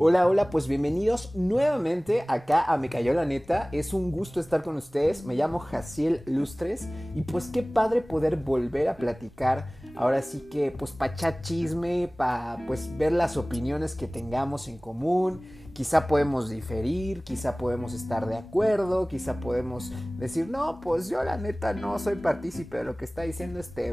Hola, hola, pues bienvenidos nuevamente acá a Me Cayó la Neta. Es un gusto estar con ustedes. Me llamo Jaciel Lustres y pues qué padre poder volver a platicar. Ahora sí que pues para echar chisme, para pues ver las opiniones que tengamos en común. Quizá podemos diferir, quizá podemos estar de acuerdo, quizá podemos decir, no, pues yo la neta no soy partícipe de lo que está diciendo este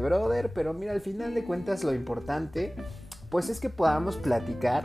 brother, pero mira, al final de cuentas lo importante pues es que podamos platicar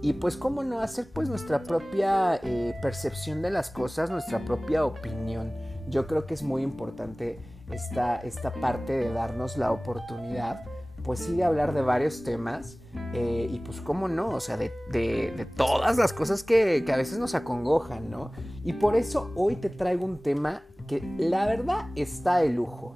y pues cómo no hacer pues nuestra propia eh, percepción de las cosas, nuestra propia opinión. Yo creo que es muy importante esta, esta parte de darnos la oportunidad pues sí de hablar de varios temas eh, y pues cómo no, o sea, de, de, todas las cosas que, que, a veces nos acongojan, ¿no? Y por eso hoy te traigo un tema que la verdad está de lujo.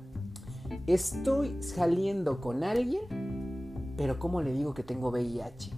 Estoy saliendo con alguien pero ¿cómo le digo que tengo VIH?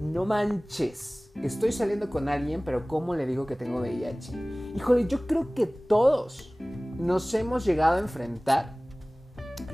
No manches. Estoy saliendo con alguien, pero ¿cómo le digo que tengo VIH? Híjole, yo creo que todos nos hemos llegado a enfrentar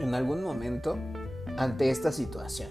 en algún momento ante esta situación.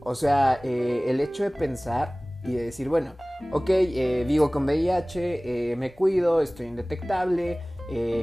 O sea, eh, el hecho de pensar y de decir, bueno, ok, eh, vivo con VIH, eh, me cuido, estoy indetectable,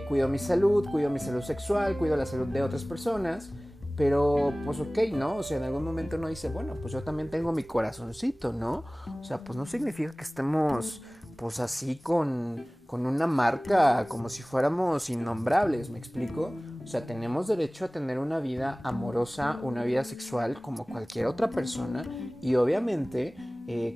cuido mi salud, cuido mi salud sexual, cuido la salud de otras personas pero, pues ok, ¿no? O sea, en algún momento uno dice, bueno, pues yo también tengo mi corazoncito, ¿no? O sea, pues no significa que estemos, pues así con, con una marca como si fuéramos innombrables, ¿me explico? O sea, tenemos derecho a tener una vida amorosa, una vida sexual como cualquier otra persona y obviamente eh,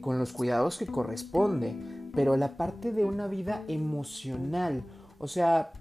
con los cuidados que corresponde, pero la parte de una vida emocional, o sea,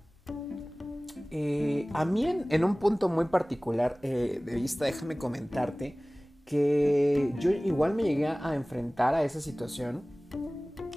eh, a mí en, un punto muy particular eh, de vista, déjame comentarte que yo igual me llegué a enfrentar a esa situación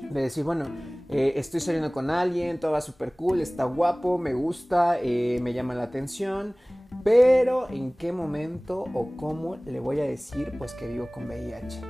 de decir, bueno, eh, estoy saliendo con alguien, todo va súper cool, está guapo, me gusta, me llama la atención, pero ¿en qué momento o cómo le voy a decir pues que vivo con VIH?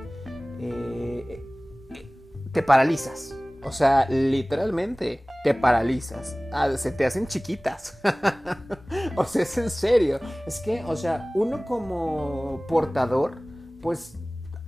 te paralizas, o sea, literalmente te paralizas. Ah, se te hacen chiquitas. o sea, es en serio. Es que, o sea, uno como portador, pues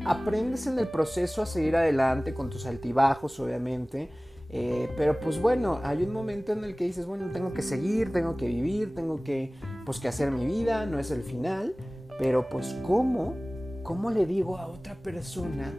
aprendes en el proceso a seguir adelante con tus altibajos, obviamente. Eh, pero pues bueno, hay un momento en el que dices, bueno, tengo que seguir, tengo que vivir, tengo que, pues, que hacer mi vida, no es el final. Pero pues, ¿cómo? ¿Cómo le digo a otra persona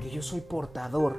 que yo soy portador?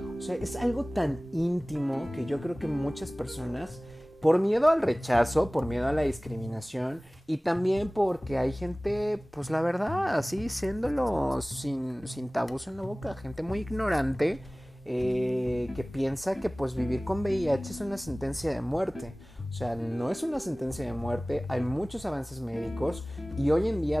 O sea, es algo tan íntimo que yo creo que muchas personas, por miedo al rechazo, por miedo a la discriminación y también porque hay gente, pues la verdad, así siéndolo sin, sin tabús en la boca, gente muy ignorante eh, que piensa que pues vivir con VIH es una sentencia de muerte. O sea, no es una sentencia de muerte, hay muchos avances médicos y hoy en día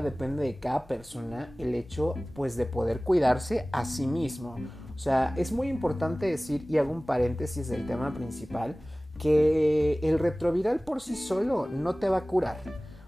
depende de cada persona el hecho pues de poder cuidarse a sí mismo. O sea, es muy importante decir, y hago un paréntesis del tema principal, que el retroviral por sí solo no te va a curar.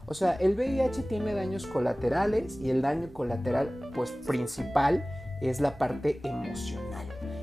O sea, el VIH tiene daños colaterales y el daño colateral pues principal es la parte emocional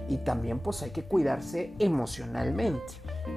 y también pues hay que cuidarse emocionalmente,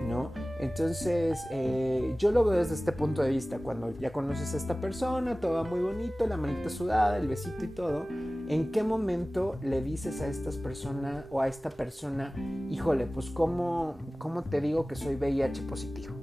¿no? Entonces eh, yo lo veo desde este punto de vista, cuando ya conoces a esta persona, todo va muy bonito, la manita sudada, el besito y todo, ¿en qué momento le dices a estas personas o a esta persona, híjole, pues cómo, cómo te digo que soy VIH positivo?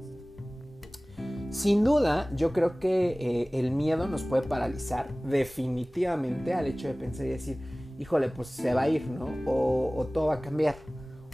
Sin duda, yo creo que eh, el miedo nos puede paralizar definitivamente al hecho de pensar y decir, híjole, pues se va a ir, ¿no? O, todo va a cambiar.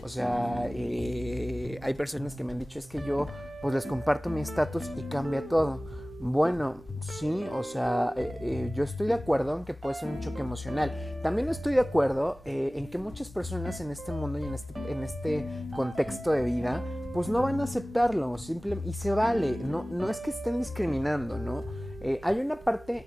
O sea, eh, hay personas que me han dicho es que yo pues les comparto mi estatus y cambia todo. Bueno, sí, o sea, eh, eh, yo estoy de acuerdo en que puede ser un choque emocional. También estoy de acuerdo en que muchas personas en este mundo y en este, en este contexto de vida, pues no van a aceptarlo, simple, y se vale. No, no es que estén discriminando, ¿no? Eh, hay una parte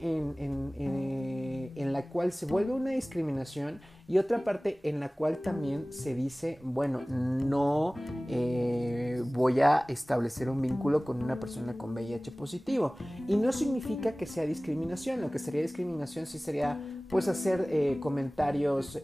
eh, en, la cual se vuelve una discriminación y otra parte en la cual también se dice, bueno, no eh, voy a establecer un vínculo con una persona con VIH positivo. Y no significa que sea discriminación, lo que sería discriminación sí sería pues hacer comentarios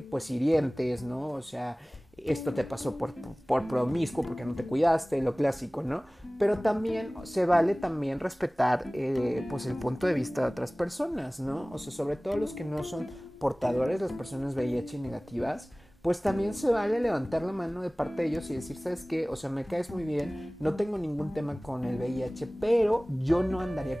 pues hirientes, ¿no? O sea, esto te pasó por, por, promiscuo, porque no te cuidaste, lo clásico, ¿no? Pero también se vale también respetar eh, pues el punto de vista de otras personas, ¿no? O sea, sobre todo los que no son portadores, las personas VIH negativas, pues también se vale levantar la mano de parte de ellos y decir, ¿sabes qué? O sea, me caes muy bien, no tengo ningún tema con el VIH, pero yo no andaría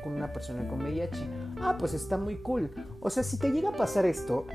con una persona con VIH. Ah, pues está muy cool. O sea, si te llega a pasar esto,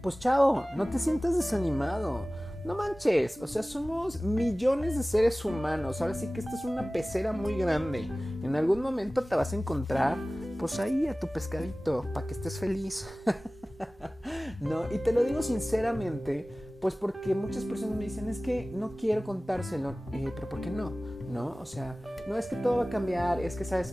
pues chao, no te sientas desanimado. No manches, o sea, somos millones de seres humanos. Ahora sí que esta es una pecera muy grande. En algún momento te vas a encontrar, pues ahí a tu pescadito, para que estés feliz. no, y te lo digo sinceramente, pues porque muchas personas me dicen, es que no quiero contárselo, eh, pero ¿por qué no? ¿No? O sea, no es que todo va a cambiar, es que sabes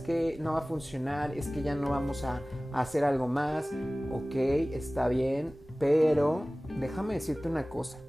que no va a funcionar, es que ya no vamos a, a hacer algo más, ok, está bien, pero déjame decirte una cosa.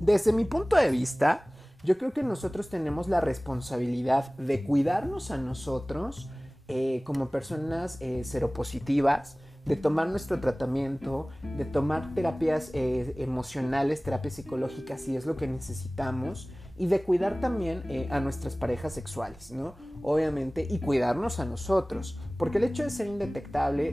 Desde mi punto de vista, yo creo que nosotros tenemos la responsabilidad de cuidarnos a nosotros eh, como personas eh, seropositivas, de tomar nuestro tratamiento, de tomar terapias eh, emocionales, terapias psicológicas si es lo que necesitamos y de cuidar también eh, a nuestras parejas sexuales, ¿no? Obviamente, y cuidarnos a nosotros, porque el hecho de ser indetectable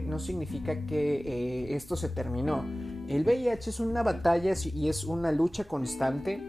no significa que eh, esto se terminó. El VIH es una batalla y es una lucha constante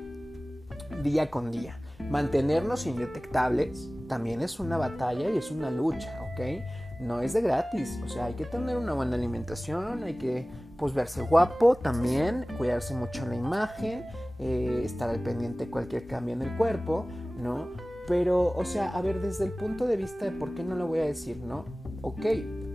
día con día. Mantenernos indetectables también es una batalla y es una lucha, ¿ok? No es de gratis, o sea, hay que tener una buena alimentación, hay que pues verse guapo también, cuidarse mucho la imagen, eh, estar al pendiente de cualquier cambio en el cuerpo, ¿no? Pero, o sea, a ver, desde el punto de vista de por qué no lo voy a decir, ¿no? Ok,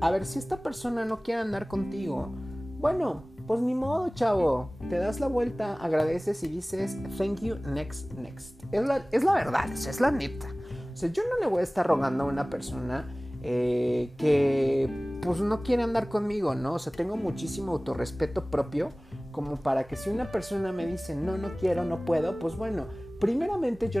a ver, si esta persona no quiere andar contigo, bueno, pues ni modo, chavo. Te das la vuelta, agradeces y dices, thank you, next, next. Es la, es la verdad, es la neta. O sea, yo no le voy a estar rogando a una persona eh, que pues no quiere andar conmigo, ¿no? O sea, tengo muchísimo autorrespeto propio como para que si una persona me dice no, no quiero, no puedo, pues bueno, primeramente yo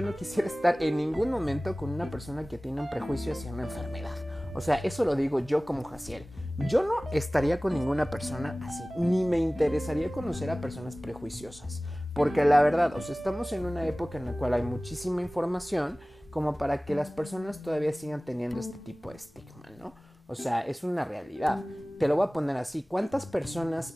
no quisiera estar en ningún momento con una persona que tiene un prejuicio hacia una enfermedad. O sea, eso lo digo yo como Jaciel. Yo no estaría con ninguna persona así, ni me interesaría conocer a personas prejuiciosas. Porque la verdad, o sea, estamos en una época en la cual hay muchísima información como para que las personas todavía sigan teniendo este tipo de estigma, ¿no? O sea, es una realidad. Te lo voy a poner así. ¿Cuántas personas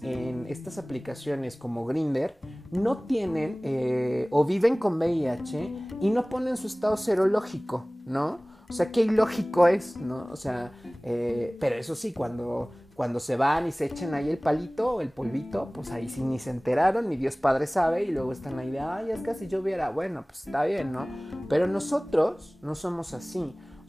en estas aplicaciones como Grinder no tienen eh, o viven con VIH y no ponen su estado serológico, ¿no? O sea, qué ilógico es, ¿no? O sea, eh, pero eso sí, cuando cuando se van y se echan ahí el palito el polvito, pues ahí sí ni se enteraron, ni Dios Padre sabe, y luego están ahí de, ay, es que si yo hubiera, bueno, pues está bien, ¿no? Pero nosotros no somos así. O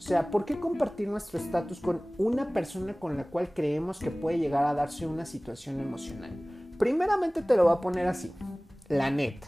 sea, ¿por qué compartir nuestro estatus con una persona con la cual creemos que puede llegar a darse una situación emocional? Primeramente te lo voy a poner así, la neta.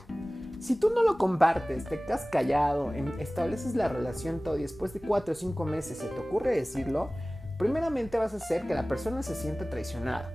Si tú no lo compartes, te quedas callado, estableces la relación todo y después de cuatro o cinco meses se te ocurre decirlo, primeramente vas a hacer que la persona se sienta traicionada,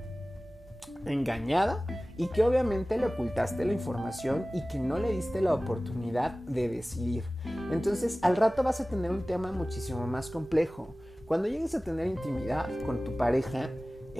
engañada y que obviamente le ocultaste la información y que no le diste la oportunidad de decidir. Entonces al rato vas a tener un tema muchísimo más complejo. Cuando llegues a tener intimidad con tu pareja,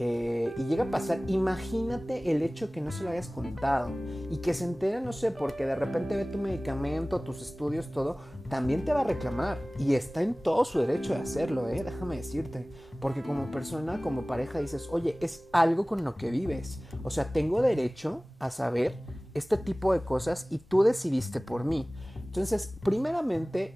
eh, y llega a pasar, imagínate el hecho que no se lo hayas contado y que se entere, no sé, porque de repente ve tu medicamento, tus estudios, todo, también te va a reclamar y está en todo su derecho de hacerlo, ¿eh? déjame decirte, porque como persona, como pareja dices, oye, es algo con lo que vives, o sea, tengo derecho a saber este tipo de cosas y tú decidiste por mí. Entonces, primeramente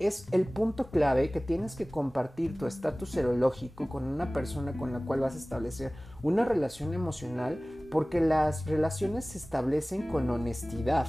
es el punto clave que tienes que compartir tu estatus serológico con una persona con la cual vas a establecer una relación emocional, porque las relaciones se establecen con honestidad.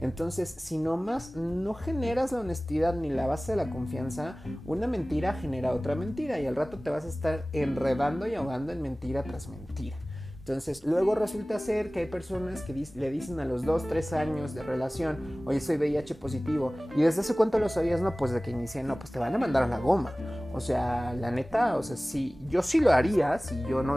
Entonces, si nomás no generas la honestidad ni la base de la confianza, una mentira genera otra mentira y al rato te vas a estar enredando y ahogando en mentira tras mentira. Entonces, luego resulta ser que hay personas que le dicen a los 2, 3 años de relación, oye, soy VIH positivo. ¿Y desde hace cuánto lo sabías? No, pues de que inicié, no, pues te van a mandar a la goma. O sea, la neta, o sea, sí, yo sí lo haría si yo no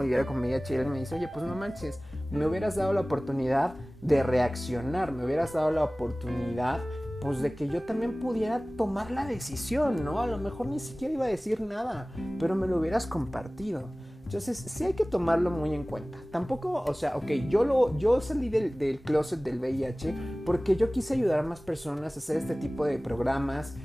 viviera con VIH y él me dice, oye, pues no manches, me hubieras dado la oportunidad de reaccionar, me hubieras dado la oportunidad pues de que yo también pudiera tomar la decisión, ¿no? A lo mejor ni siquiera iba a decir nada, pero me lo hubieras compartido. Entonces, sí hay que tomarlo muy en cuenta. Tampoco, o sea, ok, yo, lo, yo salí del, del closet del VIH porque yo quise ayudar a más personas a hacer este tipo de programas,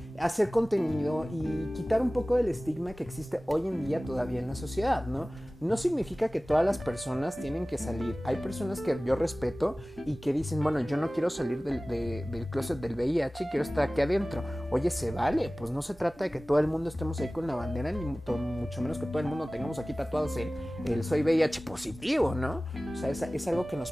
hacer contenido y quitar un poco del estigma que existe hoy en día todavía en la sociedad, ¿no? No significa que todas las personas tienen que salir. Hay personas que yo respeto y que dicen, bueno, yo no quiero salir del, del closet del VIH, quiero estar aquí adentro. Oye, se vale, pues no se trata de que todo el mundo estemos ahí con la bandera, ni mucho menos que todo el mundo tengamos aquí tatuados el, el soy VIH positivo, ¿no? O sea, es, es algo que nos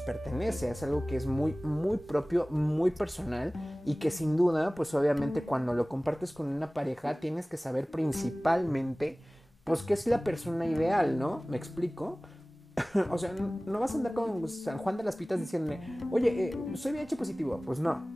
pertenece, es algo que es muy, muy propio, muy personal y que sin duda, pues obviamente cuando lo con una pareja, tienes que saber principalmente pues que es la persona ideal, ¿no? ¿Me explico? o sea, no vas a andar con San Juan de las Pitas diciéndole, oye, eh, soy VIH positivo. Pues no.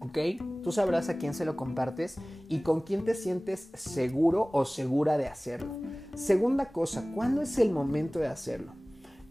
¿Ok? Tú sabrás a quién se lo compartes y con quién te sientes seguro o segura de hacerlo. Segunda cosa, ¿cuándo es el momento de hacerlo?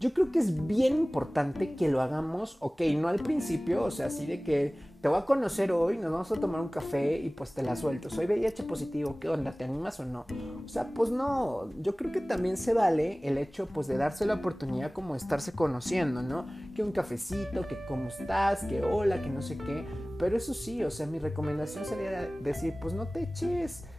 Yo creo que es bien importante que lo hagamos, ok, no al principio, o sea, así de que te voy a conocer hoy, nos vamos a tomar un café y pues te la suelto. Soy VIH positivo, ¿qué onda? ¿Te animas o no? O sea, pues no, yo creo que también se vale el hecho pues de darse la oportunidad como de estarse conociendo, ¿no? Que un cafecito, que cómo estás, que hola, que no sé qué. Pero eso sí, o sea, mi recomendación sería decir, pues no te eches,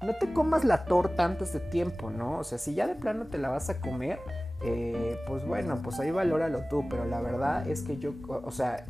no te comas la torta antes de tiempo, ¿no? O sea, si ya de plano te la vas a comer, eh, pues bueno, pues ahí valóralo tú, pero la verdad es que yo, o sea,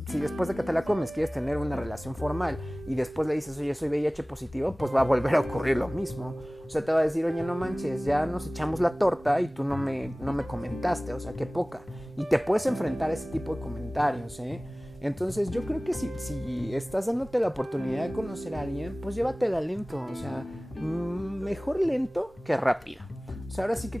si después de que te la comes quieres tener una relación formal y después le dices, oye, soy VIH positivo, pues va a volver a ocurrir lo mismo. O sea, te va a decir, oye, no manches, ya nos echamos la torta y tú no me, no me comentaste, o sea, qué poca. Y te puedes enfrentar a ese tipo de comentarios, ¿eh? Entonces yo creo que si, si estás dándote la oportunidad de conocer a alguien, pues llévatela lento, o sea, mm, mejor lento que rápido. O sea, ahora sí que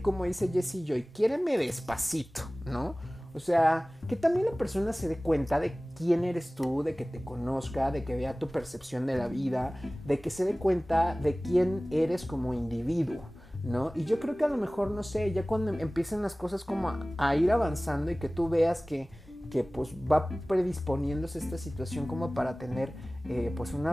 como dice Jessie Joy, quiéreme despacito, ¿no? O sea, que también la persona se dé cuenta de quién eres tú, de que te conozca, de que vea tu percepción de la vida, de que se dé cuenta de quién eres como individuo, ¿no? Y yo creo que a lo mejor, no sé, ya cuando empiecen las cosas como a, ir avanzando y que tú veas que, que pues va predisponiéndose esta situación como para tener eh, pues una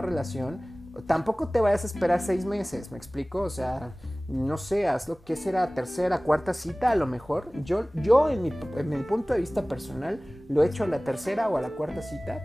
relación, tampoco te vayas a esperar seis meses, ¿me explico? O sea, no sé, lo que será tercera, cuarta cita a lo mejor. Yo, yo en, mi, en mi punto de vista personal lo he hecho a la tercera o a la cuarta cita.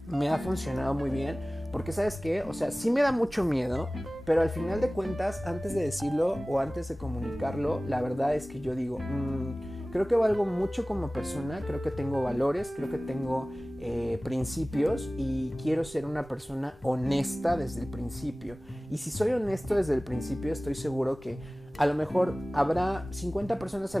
Me ha funcionado muy bien. Porque sabes qué, o sea, sí me da mucho miedo, pero al final de cuentas, antes de decirlo o antes de comunicarlo, la verdad es que yo digo, mmm, creo que valgo mucho como persona, creo que tengo valores, creo que tengo eh, principios y quiero ser una persona honesta desde el principio. Y si soy honesto desde el principio, estoy seguro que a lo mejor habrá 50 personas a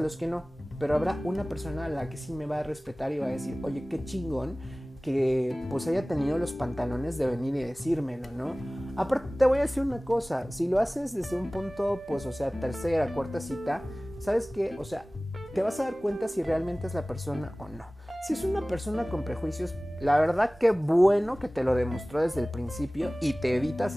los que no, pero habrá una persona a la que sí me va a respetar y va a decir, oye, qué chingón que pues haya tenido los pantalones de venir y decírmelo, ¿no? Aparte te voy a decir una cosa, si lo haces desde un punto, pues, o sea, tercera, cuarta cita, ¿sabes qué? O sea, te vas a dar cuenta si realmente es la persona o no. Si es una persona con prejuicios, la verdad que bueno que te lo demostró desde el principio y te evitas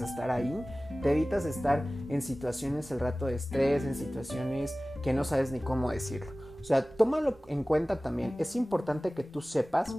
estar ahí, te evitas estar en situaciones el rato de estrés, en situaciones que no sabes ni cómo decirlo. O sea, tómalo en cuenta también. Es importante que tú sepas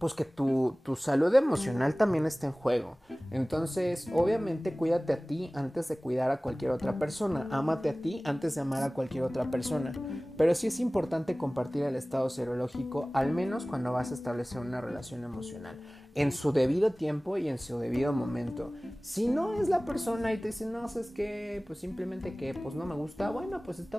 pues que tu, tu, salud emocional también está en juego. Entonces, obviamente, cuídate a ti antes de cuidar a cualquier otra persona. Ámate a ti antes de amar a cualquier otra persona. Pero sí es importante compartir el estado serológico, al menos cuando vas a establecer una relación emocional en su debido tiempo y en su debido momento. Si no es la persona y te dice, no, es que, pues simplemente que, pues no me gusta, bueno, pues está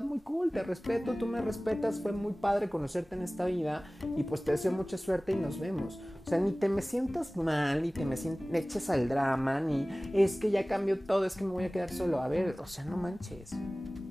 muy cool, te respeto, tú me respetas, fue muy padre conocerte en esta vida y pues te deseo mucha suerte y nos vemos. O sea, ni te me sientas mal, ni te me, eches al drama, ni es que ya cambió todo, es que me voy a quedar solo. A ver, o sea, no manches.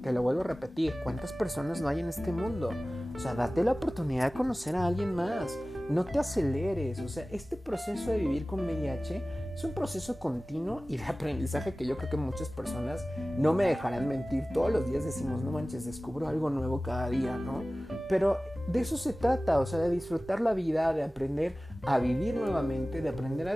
Que lo vuelvo a repetir, ¿cuántas personas no hay en este mundo? O sea, date la oportunidad de conocer a alguien más no te aceleres, o sea, este proceso de vivir con VIH es un proceso continuo y de aprendizaje que yo creo que muchas personas no me dejarán mentir. Todos los días decimos, no manches, descubro algo nuevo cada día, ¿no? Pero de eso se trata, o sea, de disfrutar la vida, de aprender a vivir nuevamente, de aprender a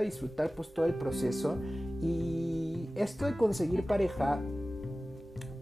disfrutar pues todo el proceso. Y esto de conseguir pareja,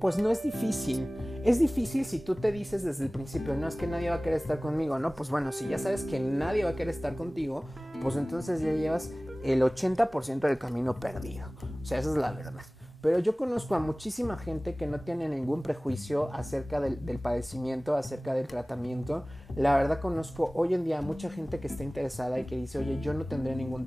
pues no es difícil. Es difícil si tú te dices desde el principio, no es que nadie va a querer estar conmigo, no, pues bueno, si ya sabes que nadie va a querer estar contigo, pues entonces ya llevas el 80% del camino perdido. O sea, esa es la verdad. Pero yo conozco a muchísima gente que no tiene ningún prejuicio acerca del, padecimiento, acerca del tratamiento. La verdad conozco hoy en día mucha gente que está interesada y que dice, oye, yo no tendré ningún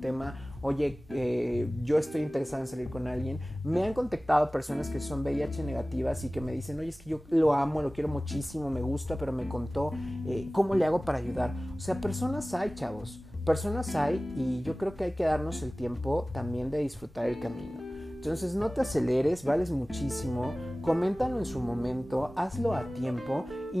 tema, oye, eh, yo estoy interesada en salir con alguien. Me han contactado personas que son VIH negativas y que me dicen, oye, es que yo lo amo, lo quiero muchísimo, me gusta, pero me contó eh, cómo le hago para ayudar. O sea, personas hay, chavos. Personas hay y yo creo que hay que darnos el tiempo también de disfrutar el camino. Entonces no te aceleres, vales muchísimo, coméntalo en su momento, hazlo a tiempo y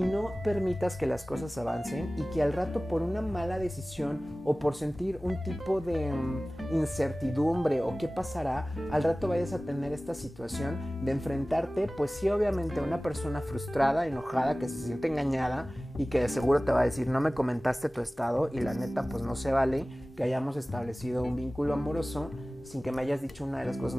no permitas que las cosas avancen y que al rato por una mala decisión o por sentir un tipo de mm, incertidumbre o qué pasará, al rato vayas a tener esta situación de enfrentarte, pues sí obviamente a una persona frustrada, enojada, que se siente engañada y que de seguro te va a decir no me comentaste tu estado y la neta pues no se vale que hayamos establecido un vínculo amoroso sin que me hayas dicho una de las cosas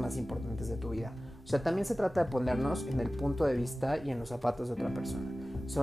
más importantes de tu vida. O sea, también se trata de ponernos en el punto de vista y en los zapatos de otra persona.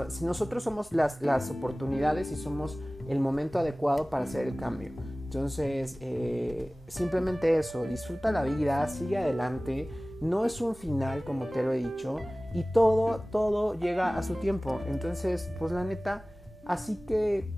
si nosotros somos las, las oportunidades y somos el momento adecuado para hacer el cambio. Entonces, eh, simplemente eso, disfruta la vida, sigue adelante, no es un final como te lo he dicho y todo, todo llega a su tiempo. Entonces, pues la neta, así que,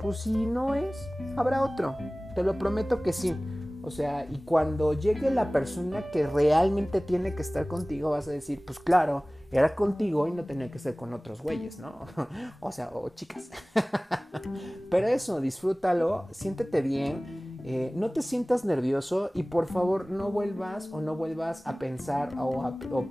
pues si no es, habrá otro, te lo prometo que sí. O sea, y cuando llegue la persona que realmente tiene que estar contigo, vas a decir, pues claro, era contigo y no tenía que ser con otros güeyes, ¿no? o sea, o chicas. Pero eso, disfrútalo, siéntete bien, eh, no te sientas nervioso y por favor no vuelvas o no vuelvas a pensar o, o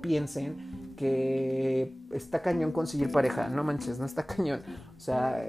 piensen que está cañón conseguir pareja. No manches, no está cañón. O sea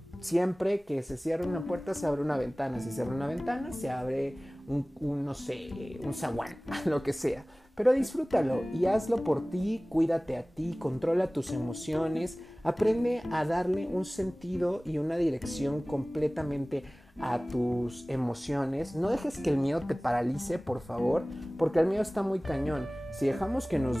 Siempre que se cierra una puerta se abre una ventana. Si se abre una ventana se abre un, no sé, un zaguán, lo que sea. Pero disfrútalo y hazlo por ti, cuídate a ti, controla tus emociones, aprende a darle un sentido y una dirección completamente a tus emociones. No dejes que el miedo te paralice, por favor, porque el miedo está muy cañón. Si dejamos que nos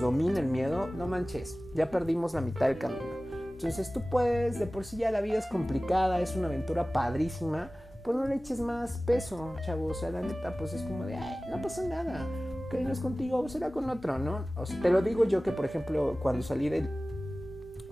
domine el miedo, no manches, ya perdimos la mitad del camino. Entonces tú puedes, de por sí ya la vida es complicada, es una aventura padrísima, pues no le eches más peso, chavos. O sea, la neta, pues es como de, ay, no pasa nada. Que no es contigo, será con otro, ¿no? O sea, te lo digo yo que, por ejemplo, cuando salí del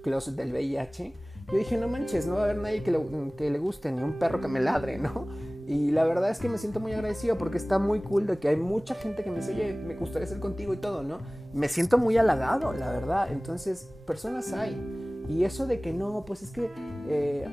closet del VIH, yo dije, no manches, no va a haber nadie que le, que le guste, ni un perro que me ladre, ¿no? Y la verdad es que me siento muy agradecido porque está muy cool de que hay mucha gente que me dice, oye, me gustaría ser contigo y todo, ¿no? Me siento muy halagado, la verdad. Entonces, personas hay. Y eso de que no, pues es que eh,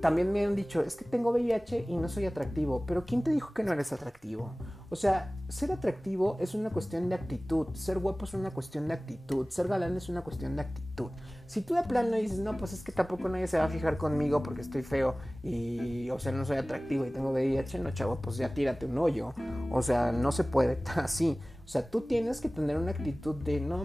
también me han dicho, es que tengo VIH y no soy atractivo, pero ¿quién te dijo que no eres atractivo? O sea, ser atractivo es una cuestión de actitud, ser guapo es una cuestión de actitud, ser galán es una cuestión de actitud. Si tú de plano dices, no, pues es que tampoco nadie se va a fijar conmigo porque estoy feo y, o sea, no soy atractivo y tengo VIH, no, chavo, pues ya tírate un hoyo. O sea, no se puede así. O sea, tú tienes que tener una actitud de no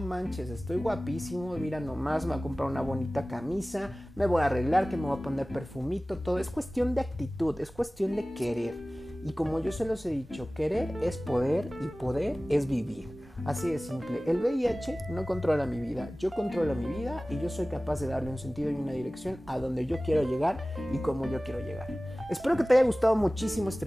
manches, estoy guapísimo, mira nomás, me voy a comprar una bonita camisa, me voy a arreglar, que me voy a poner perfumito, todo. Es cuestión de actitud, es cuestión de querer. Y como yo se los he dicho, querer es poder y poder es vivir. Así de simple. El VIH no controla mi vida. Yo controlo mi vida y yo soy capaz de darle un sentido y una dirección a donde yo quiero llegar y cómo yo quiero llegar. Espero que te haya gustado muchísimo este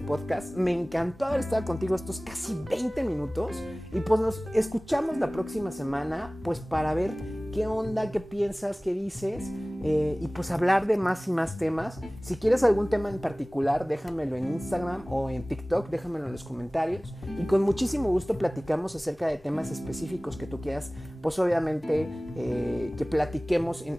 podcast. Me encantó haber estado contigo estos casi 20 minutos. Y pues nos escuchamos la próxima semana pues para ver qué onda, qué piensas, qué dices eh, y pues hablar de más y más temas. Si quieres algún tema en particular, déjamelo en Instagram o en TikTok, déjamelo en los comentarios y con muchísimo gusto platicamos acerca de temas específicos que tú quieras, pues obviamente eh, que platiquemos en,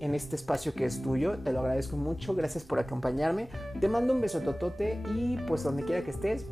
en, este espacio que es tuyo. Te lo agradezco mucho, gracias por acompañarme. Te mando un beso totote y pues donde quiera que estés,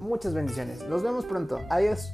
muchas bendiciones. Nos vemos pronto. Adiós.